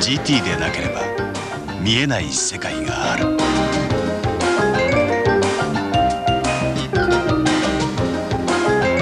GT でなければ見えない世界がある。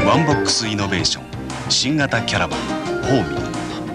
ワンボックスイノベーション新型キャラバンホーミ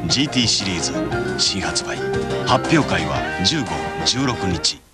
ー GT シリーズ新発売。発表会は1516日。